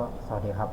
ก็สวัสดีครับ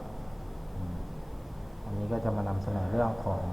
อันนี้ก็จะมานำเสนอเรื่องของ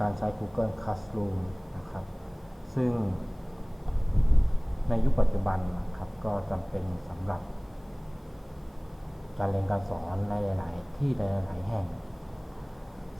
การใช้ Google Classroom นะครับ ซึ่งในยุคปัจจุบันนะครับ ก็จำเป็นสำหรับ การเรียนการสอนในหลาย ๆ ที่ในหลายแห่ง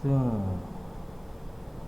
ซึ่ง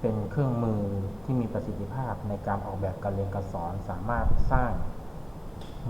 เป็นเครื่องมือที่มีประสิทธิภาพในการออกแบบการเรียนการสอนสามารถสร้าง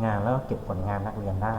งานแล้วก็เก็บผลงานนักเรียนได้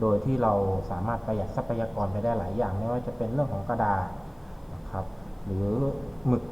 โดยที่เราสามารถประหยัดทรัพยากรไปได้หลายอย่าง ไม่ว่าจะเป็นเรื่องของกระดาษนะครับ หรือหมึก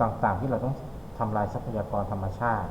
ต่างๆที่เราต้องทำลายทรัพยากรธรรมชาติ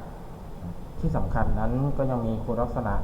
ที่สำคัญนั้นก็ยังมีคุณลักษณะ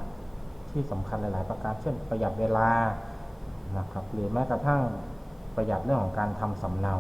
ที่สำคัญหลาย ๆ ประการ เช่นประหยัดเวลานะครับ หรือแม้กระทั่งประหยัดเรื่องของการทำสำเนา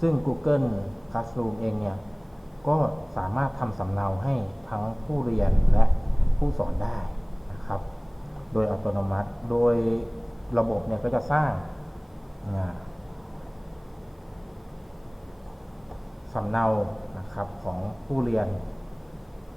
ซึ่ง Google Classroom เองเนี่ย ก็สามารถทำสำเนาให้ทั้งผู้เรียนและผู้สอนได้นะครับ ยอัตโนมัติ โดยระบบเนี่ยก็จะสร้างาสำเนานะครับของผู้เรียน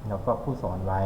แล้วก็ผู้สอนไว้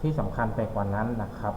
ที่สำคัญไปกว่านั้นนะครับ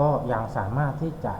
ก็ยังสามารถที่จะ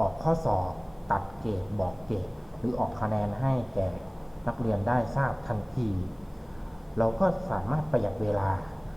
ออกข้อสอบตัดเกรดบอกเกรดหรือออกคะแนนให้แก่นักเรียนได้ทราบทันที เราก็สามารถประหยัดเวลา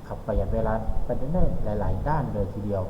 ครับประหยัดเวลาไปได้หลาย ๆ ด้านเลยทีเดียว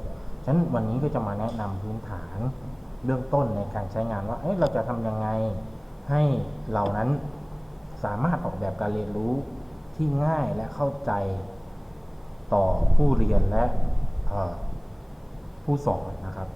ฉะนั้นวันนี้ก็จะมาแนะนำพื้นฐานเรื่องต้นในการใช้งานว่าเอ๊ะเราจะทำยังไงให้เรานั้นสามารถออกแบบการเรียนรู้ที่ง่ายและเข้าใจต่อผู้เรียนและผู้สอนนะครับ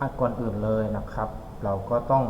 อก่อนอื่นเลยนะครับ เราก็ต้อง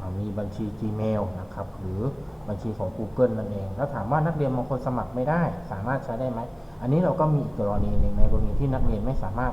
อมีบัญชี Gmail นะครับ หรือบัญชีของ Google นั่นเอง แล้วถามว่านักเรียนบางคนสมัครไม่ได้ สามารถใช้ได้ไหม อันนี้เราก็มีกรณีหนึ่งในกรณีที่นักเรียนไม่สามารถ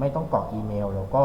ไม่ต้องกรอกอีเมลเราก็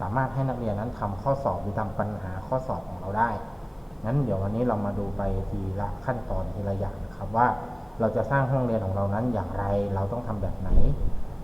สามารถให้นักเรียนนั้นทำข้อสอบหรือทำปัญหาข้อสอบของเราได้งั้นเดี๋ยววันนี้เรามาดูไปทีละขั้นตอนทีละอย่างนะครับว่าเราจะสร้างห้องเรียนของเรานั้นอย่างไร เราต้องทำแบบไหน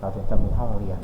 เราถึงจะมีห้องเรียน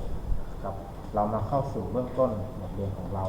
ครับ เรามาเข้าสู่เบื้องต้นบทเรียนของเรา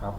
ครับ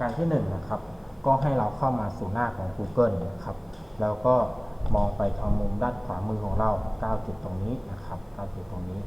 การที่หนึ่งนะครับ ก็ให้เราเข้ามาสู่หน้าของ Google นะครับ แล้วก็มองไปทางมุมด้านขวามือของเรา 9 จุดตรงนี้นะครับ 9 จุดตรงนี้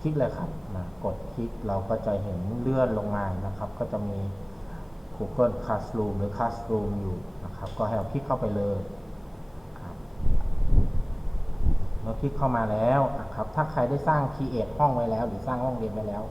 คลิกเลยครับนะกดคลิกเราก็จะเห็นเลื่อนลงมานะครับ ก็จะมี Google Classroom หรือ Classroom อยู่นะครับ ก็ให้เราคลิกเข้าไปเลยครับเมื่อคลิกเข้ามาแล้วนะครับ ถ้าใครได้สร้าง Create ห้องไว้แล้ว หรือสร้างห้องเรียนไว้แล้ว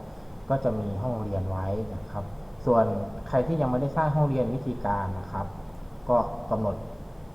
ก็จะมีห้องเรียนไว้นะครับ ส่วนใครที่ยังไม่ได้สร้างห้องเรียนวิธีการนะครับ ก็กำหนด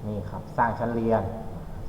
นี่ครับสร้างชั้นเรียน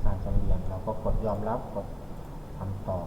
สร้างชั้นเรียนเราก็กดยอมรับกดทำต่อ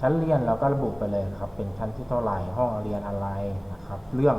ชั้นเรียนเราก็ระบุไปเลยครับ เป็นชั้นที่เท่าไหร่ห้องเรียนอะไรนะครับ เรื่อง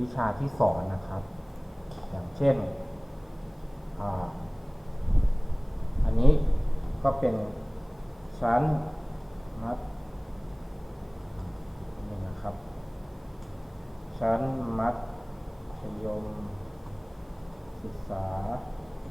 วิชาที่สอนนะครับ อย่างเช่นอ,อันนี้ก็เป็นชั้นมัธนี่นะครับ ชั้นมัธยม ศึกษา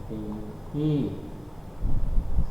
ปีที่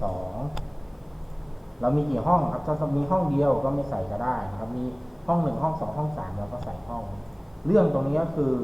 สองเรามีกี่ห้องครับ ถ้ามีห้องเดียวก็ไม่ใส่ก็ได้นะครับ มีห้องหนึ่งห้องสองห้องสามเราก็ใส่ห้อง เรื่องตรงนี้ก็คือ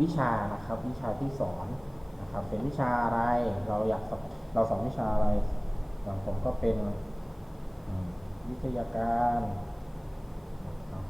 วิชานะครับ วิชาที่สอนนะครับ เป็นวิชาอะไร เราอยากเราสอนวิชาอะไรอย่างผมก็เป็นวิทยาการนะครับ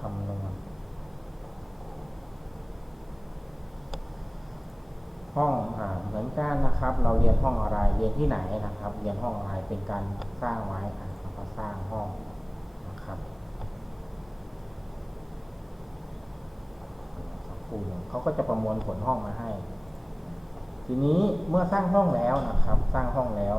คำนวณห้องอ่าเหมือนกันนะครับ เราเรียนห้องอะไรเรียนที่ไหนนะครับ เรียนห้องอะไรเป็นการสร้างไว้อะเราก็สร้างห้องนะครับสักครู่เขาก็จะประมวลผลห้องมาให้ ทีนี้เมื่อสร้างห้องแล้วนะครับ สร้างห้องแล้ว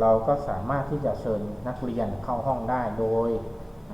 เราก็สามารถที่จะเชิญนักเรียนเข้าห้องได้โดย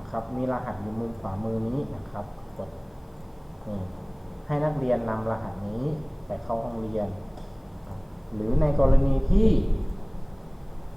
นะครับ มีรหัสอยู่มือขวามือนี้นะครับ กดนี่ให้นักเรียนนำรหัสนี้ไปเข้าห้องเรียน หรือในกรณีที่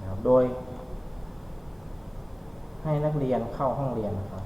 นะโดย ให้นักเรียนเข้าห้องเรียนนะครับ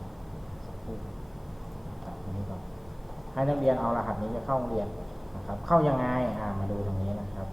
ให้นักเรียนเอารหัสนี้ไปเข้าห้องเรียนนะครับ เข้ายังไงอ่ามาดูตรงนี้นะครับ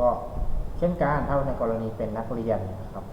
ก็เช่นการถ้าในกรณีเป็นนักเรียนนะครับ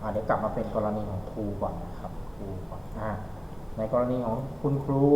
อ่าเดี๋ยวกลับมาเป็นกรณีของครูก่อนนะครับ รูก่อนอ่าในกรณีของคุณครู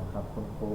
นะครับคุณครู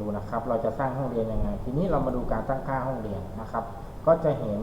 ดูนะครับ เราจะสร้างห้องเรียนยังไง ทีนี้เรามาดูการตั้งค่าห้องเรียนนะครับ ก็จะเห็น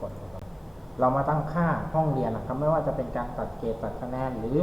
กดเข้าไปเรามาตั้งค่าห้องเรียนนะครับ ไม่ว่าจะเป็นการตัดเกรดตัดคะแนนหรือ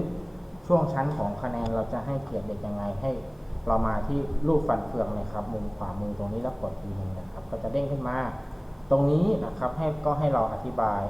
ช่วงชั้นของคะแนนเราจะให้เกียรติเด็กยังไงให้เรามาที่รูปฟันเฟืองนะครับ มุมขวามือตรงนี้แล้วกดทีนึงนะครับ ก็จะเด้งขึ้นมา ตรงนี้นะครับให้ก็ให้เราอธิบาย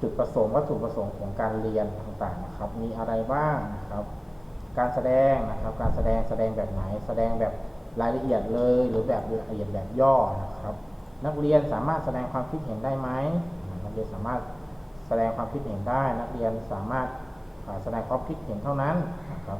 จุดประสงค์วัตถุประสงค์ของการเรียนต่างๆนะครับ มีอะไรบ้างนะครับ การแสดงนะครับการแสดงแสดงแบบไหน แสดงแบบรายละเอียดเลย หรือแบบละเอียดแบบย่อนะครับ นักเรียนสามารถแสดงความคิดเห็นได้ไหมนักเรียนสามารถแสดงความคิดเห็นได้ นักเรียนสามารถแสดงความคิดเห็นเท่านั้นนะครับ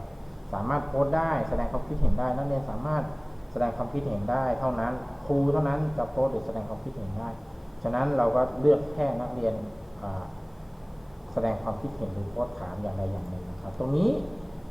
สามารถโพสต์ได้ แสดงความคิดเห็นได้ นักเรียนสามารถแสดงความคิดเห็นได้เท่านั้น ครูเท่านั้นจะโพสหรือแสดงความคิดเห็นได้ ฉะนั้นเราก็เลือกแค่นักเรียนแสดงความคิดเห็นหรือโพสถามอย่างใดอย่างหนึ่งนะครับ ตรงนี้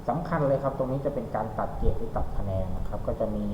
สำคัญเลยครับ ตรงนี้จะเป็นการตัดเกรดหรือตัดคะแนนนะครับ ก็จะมี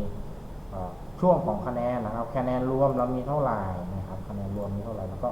ช่วงของคะแนนนะครับ คะแนนรวมเรามีเท่าไหร่นะครับ คะแนนรวมมีเท่าไหร่แล้วก็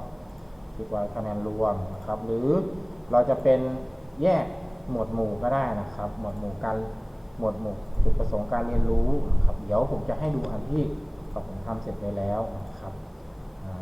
คลิกไว้คะแนนรวมนะครับ หรือเราจะเป็นแยกหมวดหมู่ก็ได้นะครับ หมวดหมู่การหมวดหมู่จุดประสงค์การเรียนรู้นะครับ เดี๋ยวผมจะให้ดูอันที่ ผมทำเสร็จไปแล้วนะครับ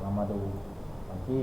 เรามาดูอันที่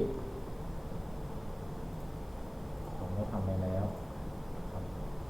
ผมได้ทำไปแล้ว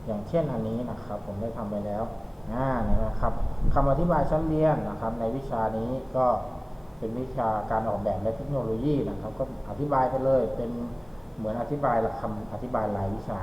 อย่างเช่นอันนี้นะครับ ผมได้ทำไปแล้วอ่าเนี่ยนะครับคำอธิบายชั้นเรียนนะครับ ในวิชานี้ก็เป็นวิชาการออกแบบและเทคโนโลยีนะครับ ก็อธิบายไปเลยเป็นเหมือนอธิบายหละคำอธิบายรายวิชา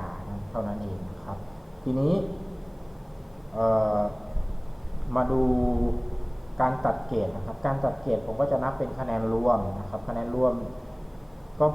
เท่านั้นเองนะครับ ทีนี้มาดู การตัดเกรดนะครับ การตัดเกรดผมก็จะนับเป็นคะแนนรวมนะครับ คะแนนรวม ก็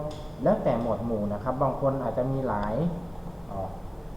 แล้วแต่หมวดหมู่นะครับ บางคนอาจจะมีหลาย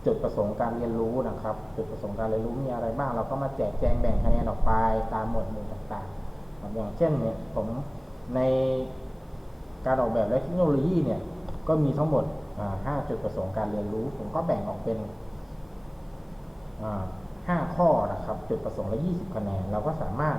จุดประสงค์การเรียนรู้นะครับ จุดประสงค์การเรียนรู้มีอะไรบ้าง เราก็มาแจกแจงแบ่งคะแนนออกไปตามหมวดหมู่ต่างๆ อย่างเช่นเนี่ยผมในการออกแบบและเทคโนโลยีเนี่ยก็มีทั้งหมดอ่าห้าจุดประสงค์การเรียนรู้ ผมก็แบ่งออกเป็นอ่าห้าข้อนะครับ จุดประสงค์ละ 20 คะแนน เราก็สามารถ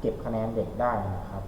เก็บคะแนนเด็กได้นะครับ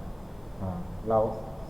เรา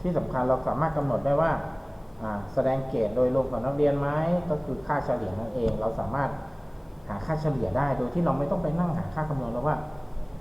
ที่สำคัญเราสามารถกำหนดได้ว่าแสดงเกรดโดยรวมของนักเรียนไหมก็คือค่าเฉลี่ยนั่นเอง เราสามารถหาค่าเฉลี่ยได้ โดยที่เราไม่ต้องไปนั่งหาค่าคำนวณแล้วว่า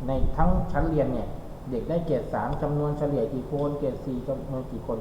ในทั้งชั้นเรียนเนี่ยเด็กได้เกรดสามจำนวนเฉลี่ยกี่คนเกรดสี่จำนวนกี่คน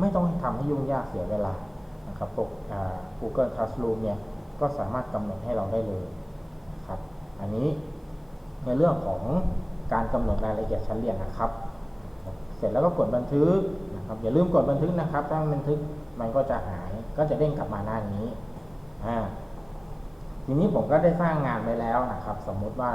ไม่ต้องทำให้ยุ่งยากเสียเวลานะครับปกอ่า Google Classroom เนี่ยก็สามารถกำหนดให้เราได้เลยครับ อันนี้ในเรื่องของ การกำหนดรายละเอียดชั้นเรียนนะครับ เสร็จแล้วก็กดบันทึกนะครับอย่าลืมกดบันทึกนะครับ ถ้าบันทึกมันก็จะหายก็จะเด้งกลับมาหน้านี้อ่าทีนี้ผมก็ได้สร้างงานไว้แล้วนะครับ สมมุติว่า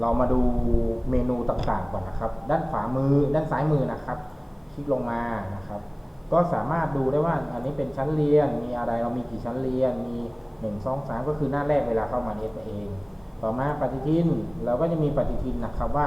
เรามาดูเมนูต่างๆก่อนนะครับ ด้านขวามือด้านซ้ายมือนะครับ คลิกลงมานะครับ ก็สามารถดูได้ว่าอันนี้เป็นชั้นเรียนมีอะไรเรามีกี่ชั้นเรียนมีหนึ่งสองสามก็คือหน้าแรกเวลาเข้ามาเอเอง ต่อมาปฏิทินเราก็จะมีปฏิทินนะครับว่า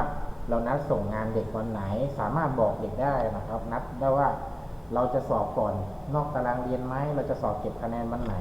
เรานัดส่งงานเด็กวันไหน สามารถบอกเด็กได้นะครับ นัดได้ว่าเราจะสอบก่อนนอกตารางเรียนไหมเราจะสอบเก็บคะแนนวันไหน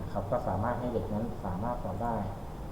นะครับ ก็สามารถให้เด็กนั้นสามารถสอบได้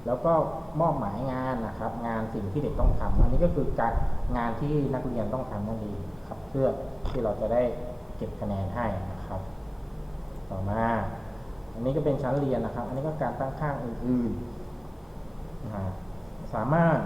แล้วก็มอบหมายงานนะครับ งานสิ่งที่เด็กต้องทำอันนี้ก็คือการงานที่นักเรียนต้องทำนั่นเองครับ เพื่อที่เราจะได้เก็บคะแนนให้นะครับ ต่อมา อันนี้ก็เป็นชั้นเรียนนะครับ อันนี้ก็การตั้งค่างอื่นๆ สามารถ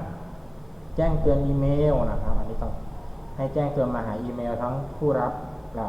แจ้งเตือนอีเมลนะครับ อันนี้ต้องให้แจ้งเตือนมาหาอีเมล ทั้งผู้รับ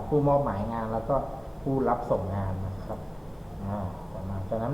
ผู้มอบหมายงานแล้วก็ผู้รับส่งงานนะครับอ่าต่อมาจากนั้น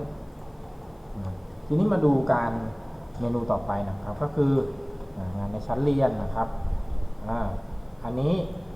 ทีนี้มาดูการเมนูต่อไปนะครับ ก็คืองานในชั้นเรียนนะครับอาอันนี้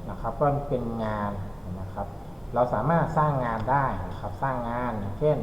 นะครับก็เป็นงานนะครับ เราสามารถสร้างงานได้นะครับ สร้างงานอย่างเช่น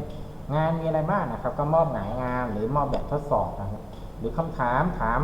งานมีอะไรบ้างนะครับ ก็มอบหมายงานหรือมอบแบบทดสอบนะครับ หรือคำถามถาม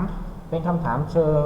เป็นคำถามเชิง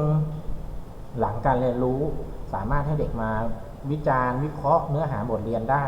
หลังการเรียนรู้ สามารถให้เด็กมาวิจารณ์วิเคราะห์เนื้อหาบทเรียนได้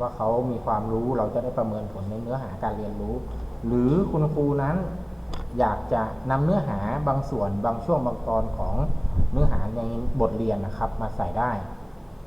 ว่าเขามีความรู้เราจะได้ประเมินผลในเนื้อหาการเรียนรู้ หรือคุณครูนั้นอยากจะนำเนื้อหาบางส่วนบางช่วงบางตอนของเนื้อหาในบทเรียนนะครับ มาใส่ได้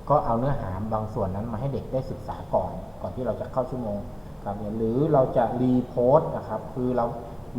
ก็เอาเนื้อหาบางส่วนนั้นมาให้เด็กได้ศึกษาก่อน ก่อนที่เราจะเข้าชั่วโมง การเรียหรือเราจะรีโพสต์นะครับ คือเรา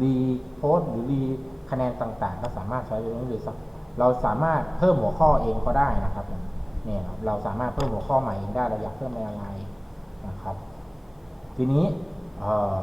รีโพสต์หรือรีคะแนนต่างๆ ก็สามารถใช้ตรงนี้หรือสักเราสามารถเพิ่มหัวข้อเองก็ได้นะครับเนี่ยเราสามารถเพิ่มหัวข้อใหม่เองได้เราอยากเพิ่มอะไรนะครับ ทีนี้เออ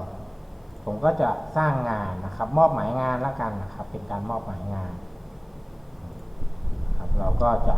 ผมก็จะสร้างงานนะครับ มอบหมายงานแล้วกันนะครับ เป็นการมอบหมายงานครับเราก็จะ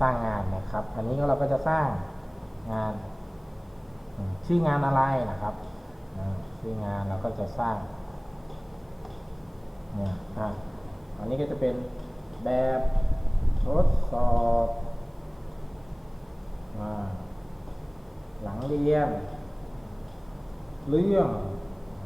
สร้างงานนะครับ อันนี้เราก็จะสร้างงาน ชื่องานอะไรนะครับชื่องานเราก็จะสร้างเนี่ยอะอันนี้ก็จะเป็นแบบทดสอบอหลังเรียน เรื่อง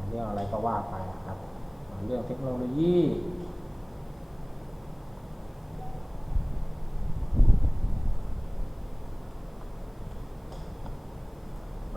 เรื่องอะไรก็ว่าไปนะครับ เรื่องเทคโนโลยี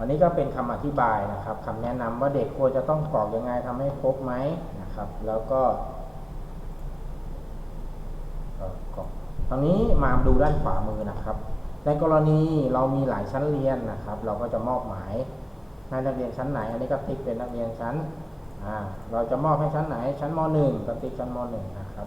อันนี้ก็เป็นคำอธิบายนะครับคำแนะนำว่าเด็กควรจะต้องกรอกยังไงทำให้ครบไหมนะครับ แล้วก็กรอกตอนนี้มาดูด้านขวามือนะครับ ในกรณีเรามีหลายชั้นเรียนนะครับ เราก็จะมอบหมายให้นักเรียนชั้นไหน อันนี้ก็ติ๊กเป็นนักเรียนชั้นเราจะมอบให้ชั้นไหน ชั้นม .1 ก็ติ๊กชั้นม .1 นะครับ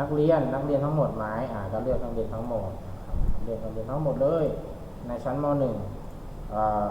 นักเรียนนักเรียนทั้งหมดหมายอ่าก็เลือกนักเรียนทั้งหมดนะครับเรียนนักเรียนทั้งหมดเลย ในชั้นม .1 อ่า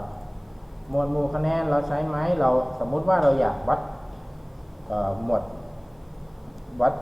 หมวดหมู่คะแนนเราใช้ไหมเราสมมุติว่าเราอยากวัดหมวดวัด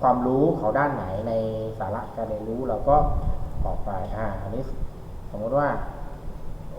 ความรู้เขาด้านไหนในสาระการเรียนรู้เราก็ออกไปอ่าอันนี้สมมติว่า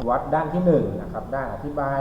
วัดด้านที่หนึ่งนะครับ ด้านอธิบาย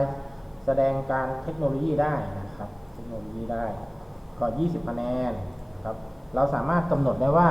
แสดงการเทคโนโลยีได้นะครับ เทคโนโลยีได้ ก็ 20คะแนนนะครับ เราสามารถกำหนดได้ว่า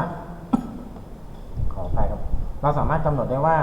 ขอไปครับ เราสามารถกำหนดได้ว่า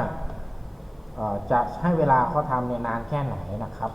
จะให้เวลาเขาทำเนี่ยนานแค่ไหนนะครับ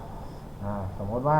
สมมติว่า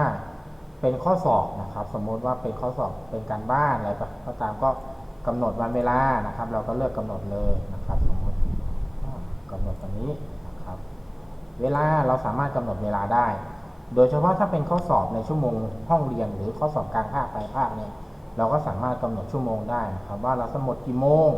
เป็นข้อสอบนะครับ สมมติว่าเป็นข้อสอบเป็นการบ้านอะไรก็ตามก็กำหนดวันเวลานะครับ เราก็เลือกกำหนดเลยนะครับ สมมติอ่ากำหนดตรงนี้นะครับ เวลาเราสามารถกำหนดเวลาได้ โดยเฉพาะถ้าเป็นข้อสอบในชั่วโมงห้องเรียนหรือข้อสอบกลางภาคปลายภาคเนี่ยเราก็สามารถกำหนดชั่วโมงได้นะครับ ว่าเราสมดกี่โมง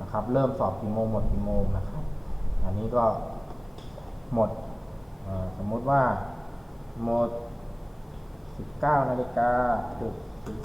นะครับ เริ่มสอบกี่โมงหมดกี่โมงนะครับ อันนี้ก็ หมดสมมุติว่าหมด 19นาฬิกาจุด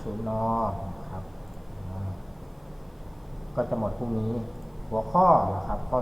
00นนะครับก็จะหมดพรุ่งนี้ หัวข้อนะครับข้อ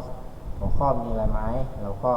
หัวข้อมีอะไรไหมเราก็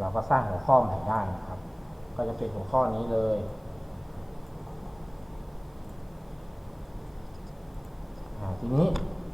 เราก็สร้างหัวข้อใหม่ได้นะครับ ก็จะเป็นหัวข้อนี้เลย ทีนี้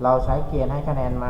เราใช้เกณฑ์ให้คะแนนไหม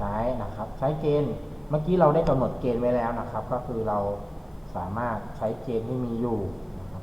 ใช้นะครับ ใช้เกณฑ์เมื่อกี้เราได้กำหนดเกณฑ์ไว้แล้วนะครับ ก็คือเราสามารถใช้เกณฑ์ที่มีอยู่นะครับ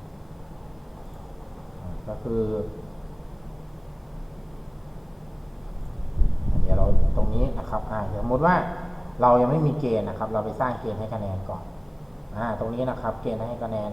ก็คือ เดี๋ยวเราตรงนี้นะครับอ่าสมมติว่าเรายังไม่มีเกณฑ์นะครับ เราไปสร้างเกณฑ์ให้คะแนนก่อนอ่าตรงนี้นะครับ เกณฑ์ให้คะแนน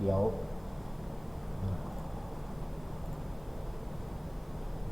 เดี๋ยว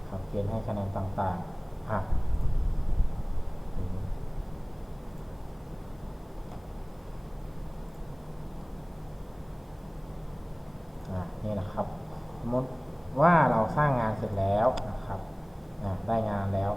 ครับเกณฑ์ให้คะแนนต่างๆอะอะ นี่นะครับสมมติว่าเราสร้างงานเสร็จแล้วนะครับได้งานแล้ว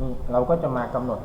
นี่เราก็จะมากำหนด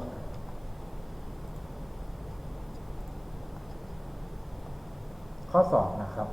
ข้อสอบนะครับ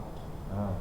อ่า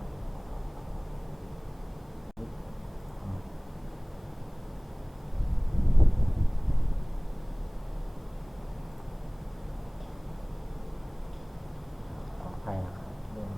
ขออภัยนะครับเรื่อง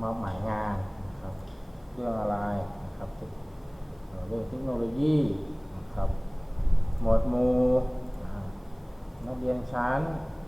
มอบหมายงานนะครับ เรื่องอะไรนะครับเอ่อเรื่องเทคโนโลยีนะครับ หมวดหมู่อ่านักเรียนชั้น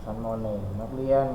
ชั้นม .1 นักเรียน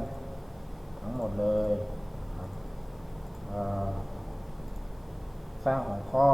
ทั้งหมดเลยนะครับเอ่อสร้างหัวข้อ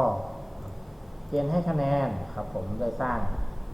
เกณฑ์ให้คะแนนครับ ผมได้สร้าง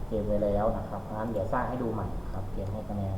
เกณฑ์ไว้แล้วนะครับงั้นเดี๋ยวสร้างให้ดูใหม่ครับ เกณฑ์ให้คะแนน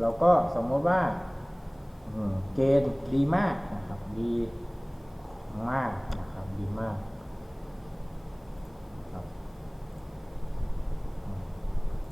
เราก็ สมมติว่าเกณฑ์ดีมากนะครับ ดีมากนะครับดีมากครับ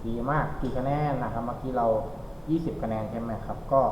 ดีมากกี่คะแนนนะครับเมื่อกี้เรา 20 คะแนนใช่ไหมครับ ก็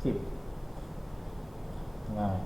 10ง่าย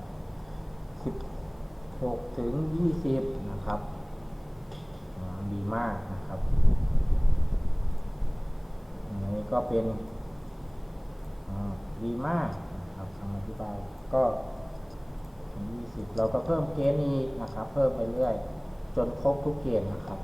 16 ถึง 20 นะครับดีมากนะครับอันนี้ก็เป็น ดีมากนะครับคำอธิบายก็ถึง20 เราก็เพิ่มเกณฑ์อีกนะครับ เพิ่มไปเรื่อย จนครบทุกเกณฑ์นะครับ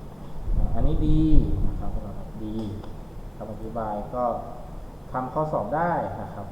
10อ่าอันนี้ดีนะครับเราดีคำอธิบายก็ทำข้อสอบได้นะครับ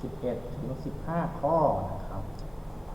11 ถึง 15 ข้อนะครับ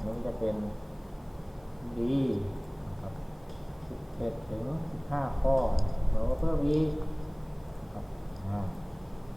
นี้จะเป็น D นะครับ11 ถึง 15 ข้อ เราก็เพิ่มอีก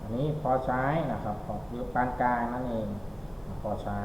อันนี้พอใช้นะครับของคือปานกลางนั่นเองพอใช้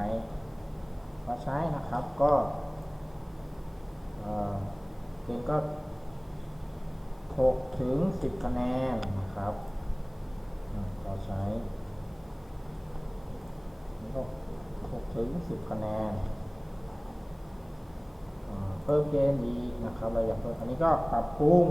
พอใช้นะครับก็เอ่อเกณฑ์ก็6ถึง 10 คะแนนนะครับพอใช้นี่ก็6ถึง 10 คะแนนเพิ่มเกณฑ์อีกนะครับเราอยากเพิ่มอันนี้ก็ปรับปรุง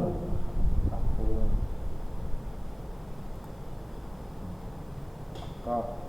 ปรับปรุง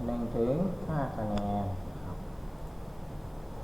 หนึ่งถึงห้าคะแนนครับ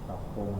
ปรับปรุง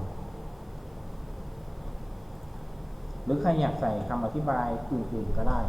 หรือใครอยากใส่คำอธิบายอื่นๆก็ได้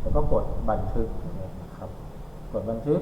แล้วก็กดบันทึกนะครับ กดบันทึก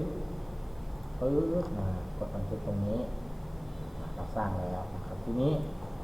ปึ๊บนะกดบันทึกตรงนี้เราสร้างแล้วนะครับ ทีนี้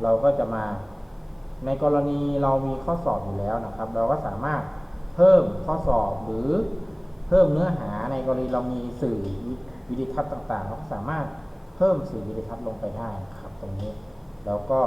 เราก็จะมา ในกรณีเรามีข้อสอบอยู่แล้วนะครับ เราก็สามารถเพิ่มข้อสอบหรือเพิ่มเนื้อหาในกรณีเรามีสื่อวิ วิดีทัศน์ต่างๆ เราก็สามารถเพิ่มสื่อวิดีทัศน์ลงไปได้ครับตรงนี้ แล้วก็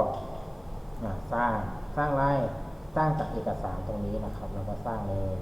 สร้างสร้างไลน์สร้างจากเอกสารตรงนี้นะครับเราก็สร้างเลย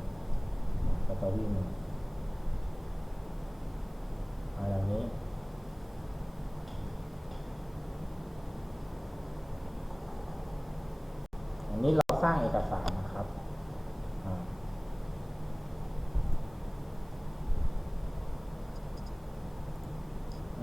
ก็จะวิ่งอะไรแบบนี้นี้เราสร้างเอกสารนะครับอ่า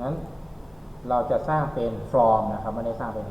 งั้น เราจะสร้างเป็นฟอร์มนะครับไม่ได้สร้างเป็น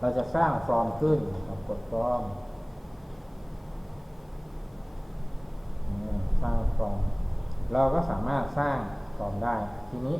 เราจะสร้างฟอร์มขึ้นกดฟอร์มสร้างฟอร์มเราก็สามารถสร้างฟอร์มได้ ทีนี้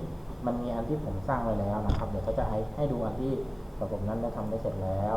มันมีอันที่ผมสร้างไว้แล้วนะครับ เดี๋ยวก็จะให้ให้ดูอันที่ระบบนั้นได้ทำได้เสร็จแล้ว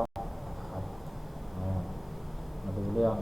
นะครับอ่ามาดูเรื่อง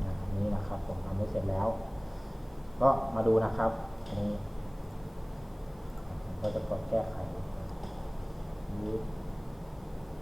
อ่าอันนี้นะครับ ผมทำได้เสร็จแล้ว ก็มาดูนะครับอันนี้ผมก็จะกดแก้ไขนี่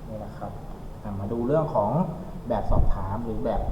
นี่นะครับอะมาดูเรื่องของ แบบสอบถามหรือแบบ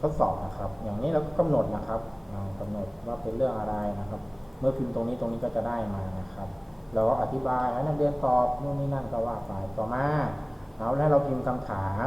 ทดสอบนะครับ อย่างนี้เราก็กำหนดนะครับอ่ากำหนดว่าเป็นเรื่องอะไรนะครับ เมื่อพิมพ์ตรงนี้ตรงนี้ก็จะได้มานะครับ เราก็อธิบายให้นักเรียนตอบนู่นนี่นั่นก็ว่าไปต่อมาเอาแล้วเราพิมพ์คำถาม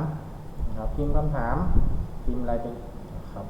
นะครับ พิมพ์คำถาม พิมพ์อะไรเป็นะครับ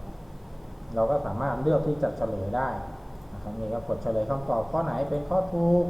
เราก็สามารถเลือกที่จะเฉลยได้นะครับนี่ก็กดเฉลยคำตอบข้อไหนเป็นข้อถูก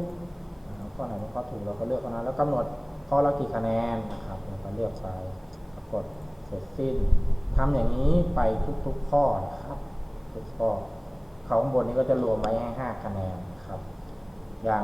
ข้อไหนเป็นข้อถูกเราก็เลือกข้อนั้นแล้วกำหนดข้อละกี่คะแนนนะครับเราก็เลือกไปกด เสร็จสิ้นทำอย่างนี้ไปทุกๆข้อนะครับ ทุกข้อเขาข้างบนนี้ก็จะรวมไว้ให้ห้าคะแนนนะครับ อย่าง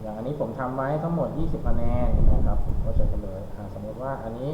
อย่างอันนี้ผมทำไว้ทั้งหมด 20 คะแนนนะครับผมก็จะเฉลยอ่าสมมติว่าอันนี้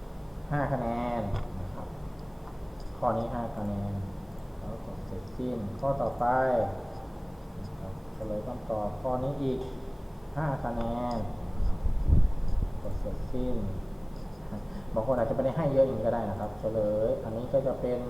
5 คะแนนนะครับ ข้อนี้ 5 คะแนน แล้วกดเสร็จสิ้น ข้อต่อไปเฉลยคำตอบข้อนี้อีก 5คะแนนกดเสร็จสิ้น บางคนอาจจะไม่ได้ให้เยอะอย่างนี้ก็ได้นะครับ เฉลย อันนี้ก็จะเป็น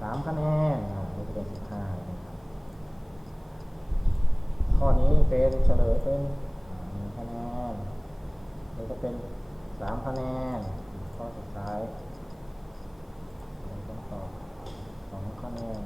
สามคะแนนนี่จะเป็นสิบห้าข้อนี้เป็นเฉลยเป็นอ่าหนึ่งคะแนนนี่ก็เป็นสามคะแนน ข้อสุดท้ายเป็นคำตอบสองคะแนน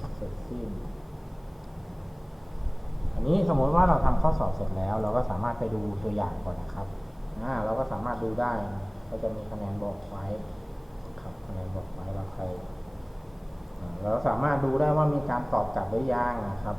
เสร็จเสร็จสิ้น อันนี้สมมติว่าเราทำข้อสอบเสร็จแล้ว เราก็สามารถไปดูตัวอย่างก่อนนะครับอ่าเราก็สามารถดูได้ก็จะมีคะแนนบอกไว้ครับคะแนนบอกไว้ว่าใครเราสามารถดูได้ว่ามีการตอบกลับหรือยังนะครับ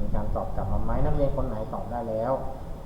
มีการตอบกลับมาไหมนักเรียนคนไหนตอบได้แล้ว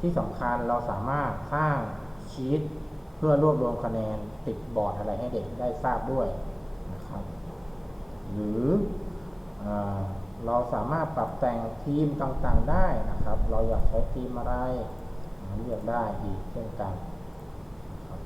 ที่สำคัญเราสามารถสร้างชีตเพื่อรวบรวมคะแนนติดบอร์ดอะไรให้เด็กได้ทราบด้วยนะครับ หรือ เราสามารถปรับแต่งทีมต่างๆได้นะครับ เราอยากใช้ทีมอะไรเลือกได้อีกเช่นกัน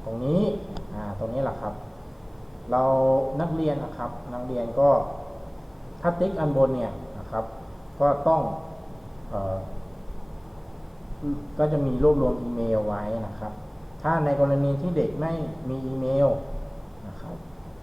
ตรงนี้ตรงนี้แหละครับ เรานักเรียนนะครับ นักเรียนก็ถ้าติ๊กอันบนเนี่ยนะครับ ก็ต้องอก็จะมีรวบรวมอีเมลไว้นะครับ ถ้าในกรณีที่เด็กไม่มีอีเมล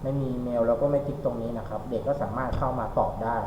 ไม่มีอีเมลเราก็ไม่ติ๊กตรงนี้นะครับ เด็กก็สามารถเข้ามาตอบได้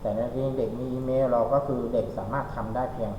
แต่ในกรณีเด็กมีอีเมลเราก็คือเด็กสามารถทำได้เพียง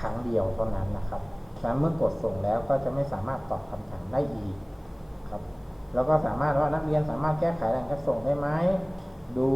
ครั้งเดียวเท่านั้นนะครับฉะนั้นเมื่อกดส่งแล้วก็จะไม่สามารถตอบคำถามได้อีกครับ แล้วก็สามารถว่านักเรียนสามารถแก้ไขแรงการส่งได้ไหมดู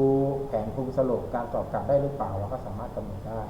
แผนภูมิสรุปการตอบกลับได้หรือเปล่าเราก็สามารถกำหนดได้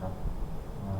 ครับ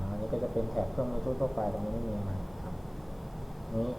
อันนี้ก็จะเป็นแถบเครื่องมือทั่วไปตรงนี้ไม่มีอะครับนี้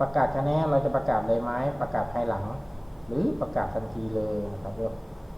ประกาศคะแนนเราจะประกาศเลยไหมประกาศภายหลัง หรือประกาศทันทีเลยนะครับ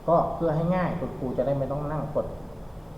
ก็เพื่อให้ง่ายคุณครูจะได้ไม่ต้องนั่งกด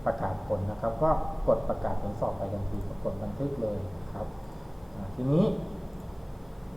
ประกาศผลนะครับ ก็กดประกาศผลสอบไปทันทีกดบันทึกเลยนะครับ ทีนี้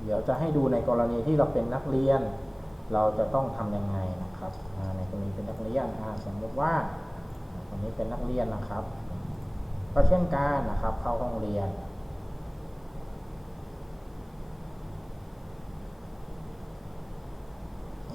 เดี๋ยวจะให้ดูในกรณีที่เราเป็นนักเรียน เราจะต้องทำยังไงนะครับในกรณีเป็นนักเรียนสมมติว่าอ่าคนนี้เป็นนักเรียนนะครับ ก็เช่นกันนะครับ เข้าห้องเรียน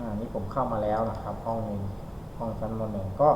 อ่านี่ผมเข้ามาแล้วนะครับ ห้องหนึ่งห้องชั้นมหนึ่งก็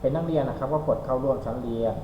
เป็นนักเรียนนะครับ ก็กดเข้าร่วมชั้นเรียน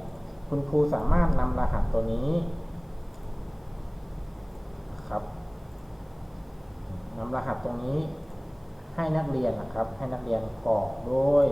คุณครูสามารถนำรหัสตัวนี้ครับนำรหัสตรงนี้ให้นักเรียนนะครับ ให้นักเรียนกรอกโดย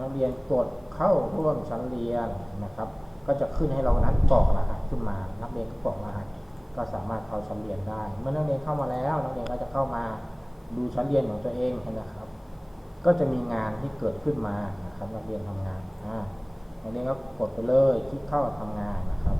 นักเรียนกดเข้าร่วมชั้นเรียนนะครับ ก็จะขึ้นให้เรานั้นกรอกรหัสขึ้นมา นักเรียนก็กรอกรหัสก็สามารถเข้าชั้นเรียนได้ เมื่อนักเรียนเข้ามาแล้ว นักเรียนก็จะเข้ามา ดูชั้นเรียนของตัวเองนะครับ ก็จะมีงานที่เกิดขึ้นมานะครับนักเรียนทำงานอ่านักเรียนก็กดไปเลยคลิกเข้าทำงานนะครับ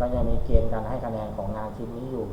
ก็จะมีเกณฑ์การให้คะแนนของงานชิ้นนี้อยู่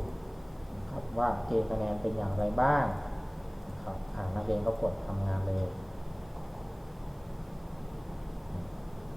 นะครับว่าเกณฑ์คะแนนเป็นอย่างไรบ้างนะครับอ่านักเรียนก็กดทำงานเลย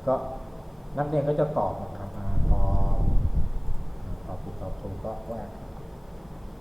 ก็นักเรียนก็จะตอบนะครับอาพอตอบผิดตอบถูกก็ว่า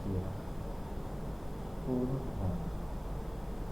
ทีนะ ครับคุณอ่า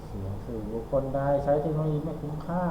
เสียงสื่อบุคคลใดใช้เทคโนโลยีไม่คุ้มค่า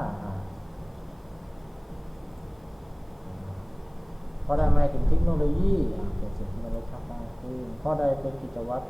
เพราะใดหมาถึงเทคโนโลยีเป็นสิ่งที่มนุษย์ทำได้ขึ้นเพราะใดเป็นกิจวัตร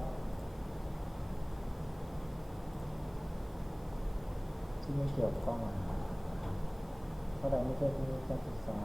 ที่ไม่เกี่ยวข้องนะครับเท่าใดไม่ใช่ที่การศึกษา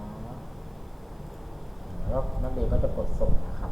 แล้วนักเรียนก็จะกดส่งนะครับ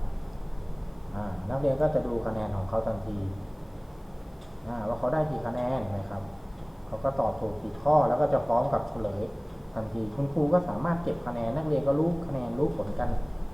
นักเรียนก็จะดูคะแนนของเขาทันที่ ว่าเขาได้กี่คะแนนนะครับ เขาก็ตอบถูกกี่ข้อแล้วก็จะพร้อมกับเฉลยทันทีคุณครูก็สามารถเก็บคะแนนนักเรียนก็รู้คะแนนรู้ผลการ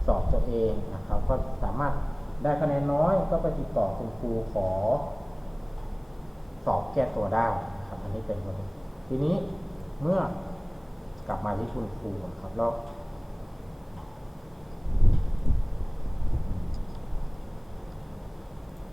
สอบตัวเองนะครับ ก็สามารถได้คะแนนน้อยก็ไปติดต่อคุณครูขอ สอบแก้ตัวได้นะครับ อันนี้เป็นคนทีนี้เมื่อกลับมาที่คุณครูครับแล้ว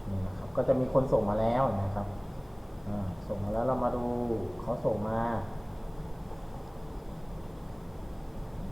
นี่นะครับ ก็จะมีคนส่งมาแล้วนะครับส่งมาแล้วเรามาดูเขาส่งมา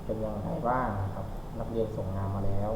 เป็นยังไงบ้างนะครับ นักเรียนส่งงานมาแล้ว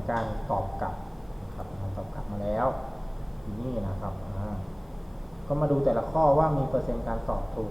ก็จะเห็นการตอบกลับนะครับการตอบกลับมาแล้วทีนี่นะครับก็มาดูแต่ละข้อว่ามีเปอร์เซ็นต์การตอบถูก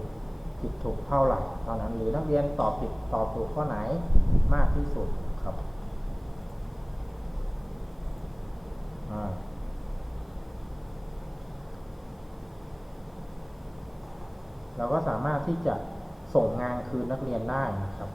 ผิดถูกเท่าไหร่เท่านั้นหรือนักเรียนตอบผิดตอบถูกข้อไหนมากที่สุดครับเราก็สามารถที่จะส่งงานคืนนักเรียนได้นะครับ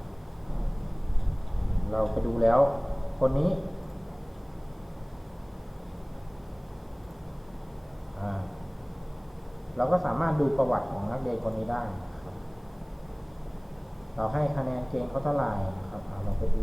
เราไปดูแล้ว คนนี้อ่า เราก็สามารถดูประวัติของนักเรียนคนนี้ได้ครับเราให้คะแนนเกณฑ์เขาเท่าไหร่นะครับเราไปดู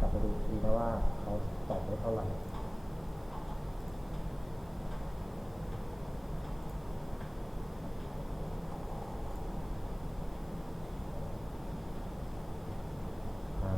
กลับไปดูอีกทีนะว่าเขาตอบได้เท่าไหร่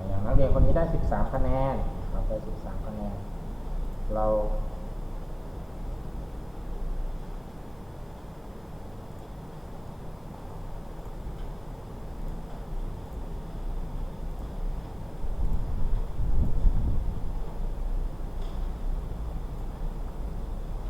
อย่างนักเรียนคนนี้ได้ 13 คะแนนครับได้ 13 คะแนน เรา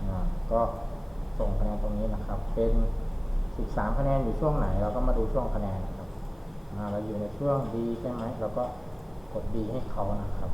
อ่า ก็ส่งคะแนนตรงนี้นะครับ เป็น 13 คะแนนอยู่ช่วงไหน เราก็มาดูช่วงคะแนนนะครับเราอยู่ในช่วง D ใช่ไหมเราก็กด D ให้เขานะครับ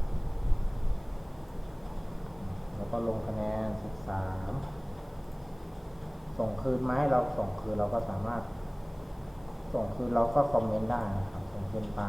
แล้วก็ลงคะแนน 13 ส่งคืนไหมเราส่งคืนเราก็สามารถ ส่งคือเราก็คอมเมนต์ได้นะครับส่งเป็นไป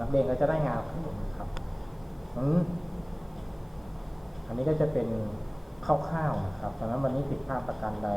นักเรียนก็จะได้งานเพิ่มนะครับอืม อันนี้ก็จะเป็นคร่าวๆนะครับดังนั้นวันนี้ผิดพลาดประการใด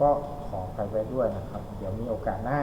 ก็ขอไปไว้ด้วยนะครับ เดี๋ยวมีโอกาสหน้า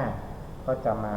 ก็จะมา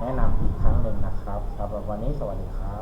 แนะนำอีกครั้งหนึ่งนะครับสำหรับวันนี้สวัสดีครับ